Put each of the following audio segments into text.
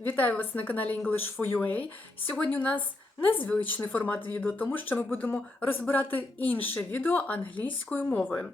Вітаю вас на каналі English for UA. Сьогодні у нас незвичний формат відео, тому що ми будемо розбирати інше відео англійською мовою.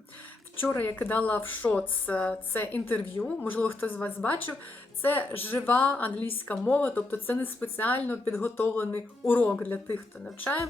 Вчора я кидала в шоц е, це інтерв'ю, можливо, хтось з вас бачив. Це жива англійська мова, тобто це не спеціально підготовлений урок для тих, хто навчає,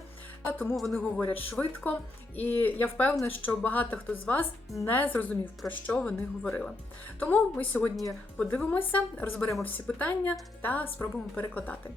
тому вони говорять швидко. І я впевнена, що багато хто з вас не зрозумів, про що вони говорили. Тому ми сьогодні подивимося, розберемо всі питання та спробуємо перекладати.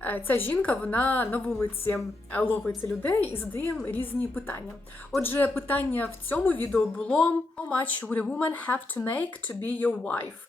Е, Ця жінка вона на вулиці е, ловить людей і задає їм різні питання. Отже, питання в цьому відео було How much would a woman have to make to be your wife?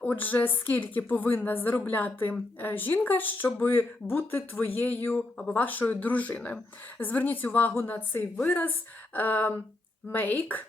Отже, скільки повинна заробляти е, жінка, щоб бути твоєю або вашою дружиною? Зверніть увагу на цей вираз е, make.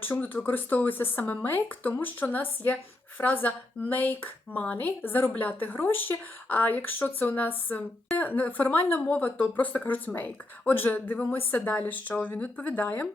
Чому тут використовується саме make? Тому що у нас є фраза make money заробляти гроші. А якщо це у нас е, формальна мова, то просто кажуть make. Отже, дивимося далі, що він відповідає.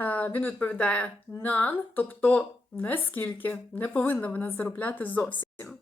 Е, Він відповідає none, тобто не скільки, не повинна вона заробляти зовсім.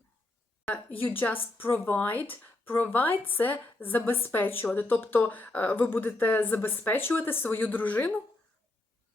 Е, You just provide. Provide – це забезпечувати. Тобто ви будете забезпечувати свою дружину.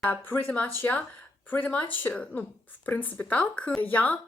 Pretty much, я. Pretty much, е, ну, в принципі, так. Я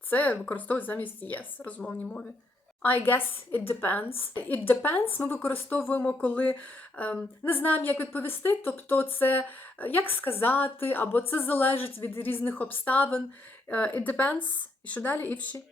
це використовують замість yes в розмовній мові. I guess it depends. It depends ми використовуємо, коли ем, не знаємо, як відповісти. Тобто, це е, як сказати, або це залежить від різних обставин. Е, It depends. І що далі? If she,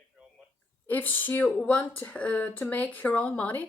if she want to make her own money.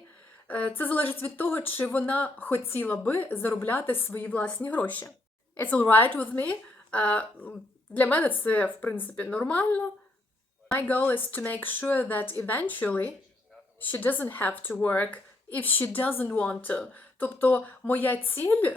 Це залежить від того, чи вона хотіла би заробляти свої власні гроші. It's alright with me. Для мене це, в принципі, нормально. My goal is to make sure that eventually she doesn't have to work if she doesn't want to. Тобто моя ціль е,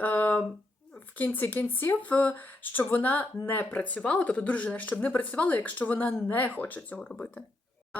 в кінці кінців, е, щоб вона не працювала, тобто дружина, щоб не працювала, якщо вона не хоче цього робити. Е,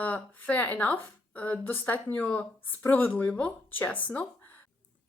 fair enough, е, достатньо справедливо, чесно.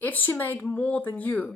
If she made more than you,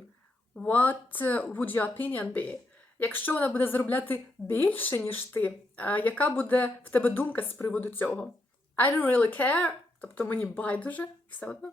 what would your opinion be? Якщо вона буде заробляти більше, ніж ти, е, яка буде в тебе думка з приводу цього? I don't really care, тобто мені байдуже, все одно.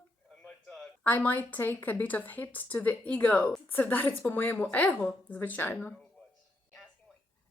I might take a bit of hit to the ego. Це вдарить по моєму его, звичайно.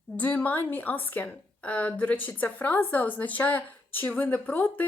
Do you mind me asking? Е, До речі, ця фраза означає, чи ви не проти,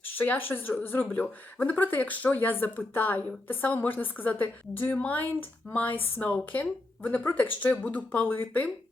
що я щось зроблю. Ви не проти, якщо я запитаю. Те саме можна сказати Do you mind my smoking? Ви не проти, якщо я буду палити.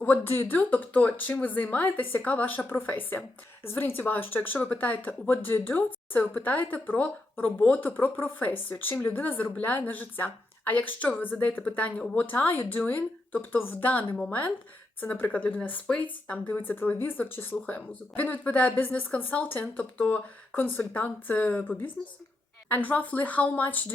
What do you do? Тобто, чим ви займаєтесь, яка ваша професія? Зверніть увагу, що якщо ви питаєте What do you do? Це ви питаєте про роботу, про професію, чим людина заробляє на життя. А якщо ви задаєте питання What are you doing? Тобто в даний момент це, наприклад, людина спить, там дивиться телевізор чи слухає музику. Він відповідає business consultant, тобто консультант е, по бізнесу. And roughly how much do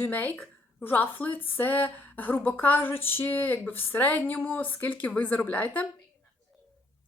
you make? Roughly – це, грубо кажучи, якби в середньому, скільки ви заробляєте?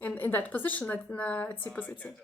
In, in that position, на, на цій позиції.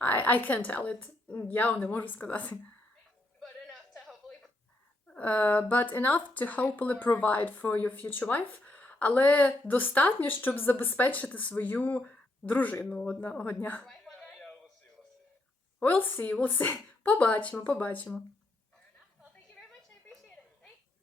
I, I can't tell it. Я вам не можу сказати. Uh, but enough to hopefully provide for your future wife. Але достатньо, щоб забезпечити свою дружину одного дня. We'll see, we'll see. Побачимо, побачимо.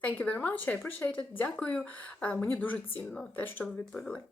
Thank you very much, I appreciate it. Дякую. Е, Мені дуже цінно те, що ви відповіли.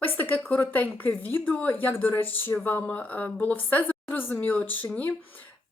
Ось таке коротеньке відео. Як, до речі, вам е, було все зрозуміло чи ні?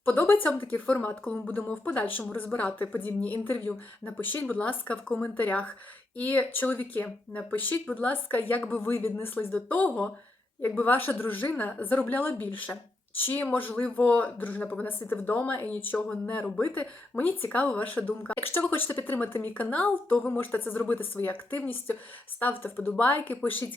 Подобається вам такий формат, коли ми будемо в подальшому розбирати подібні інтерв'ю? Напишіть, будь ласка, в коментарях. І чоловіки, напишіть, будь ласка, як би ви віднеслись до того, якби ваша дружина заробляла більше. Чи, можливо, дружина повинна сидіти вдома і нічого не робити? Мені цікава ваша думка. Якщо ви хочете підтримати мій канал, то ви можете це зробити своєю активністю. Ставте вподобайки, пишіть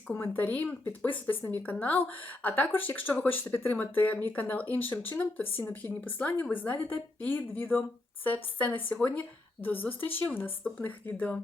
коментарі, підписуйтесь на мій канал. А також, якщо ви хочете підтримати мій канал іншим чином, то всі необхідні посилання ви знайдете під відео. Це все на сьогодні. До зустрічі в наступних відео.